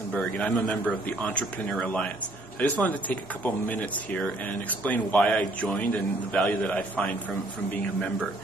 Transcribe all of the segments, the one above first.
and I'm a member of the Entrepreneur Alliance. I just wanted to take a couple minutes here and explain why I joined and the value that I find from, from being a member.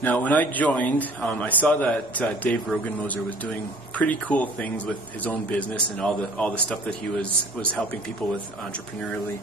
Now, when I joined, um, I saw that uh, Dave Rogenmoser was doing pretty cool things with his own business and all the all the stuff that he was was helping people with entrepreneurially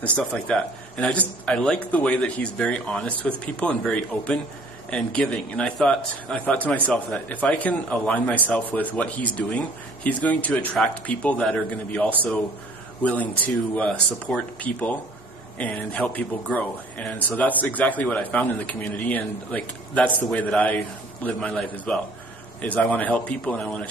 and stuff like that. And I just I like the way that he's very honest with people and very open and giving. And I thought, I thought to myself that if I can align myself with what he's doing, he's going to attract people that are going to be also willing to uh, support people and help people grow. And so that's exactly what I found in the community, and like that's the way that I live my life as well. Is I want to help people and I want to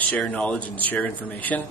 share knowledge and share information.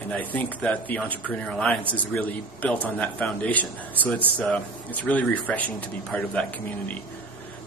And I think that the Entrepreneur Alliance is really built on that foundation. So it's uh, it's really refreshing to be part of that community.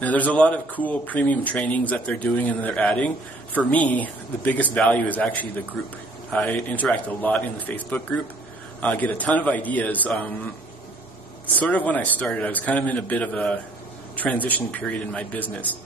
Now, there's a lot of cool premium trainings that they're doing and they're adding. For me, the biggest value is actually the group. I interact a lot in the Facebook group. I get a ton of ideas. Um, sort of when I started, I was kind of in a bit of a transition period in my business.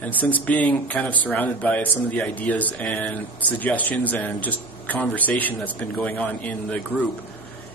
And since being kind of surrounded by some of the ideas and suggestions and just conversation that's been going on in the group,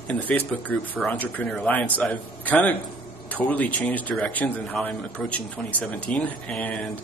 in the Facebook group for Entrepreneur Alliance, I've kind of totally changed directions in how I'm approaching 2017, and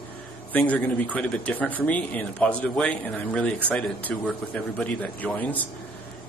things are going to be quite a bit different for me in a positive way. And I'm really excited to work with everybody that joins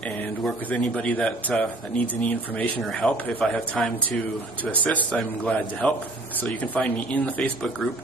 and work with anybody that uh, that needs any information or help. If I have time to to assist, I'm glad to help. So you can find me in the Facebook group.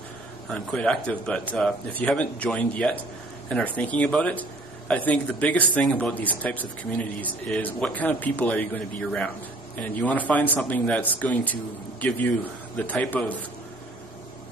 I'm quite active, but uh, if you haven't joined yet and are thinking about it, I think the biggest thing about these types of communities is what kind of people are you going to be around and you want to find something that's going to give you the type of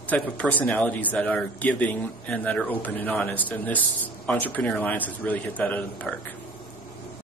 type of personalities that are giving and that are open and honest. And this Entrepreneur Alliance has really hit that out of the park.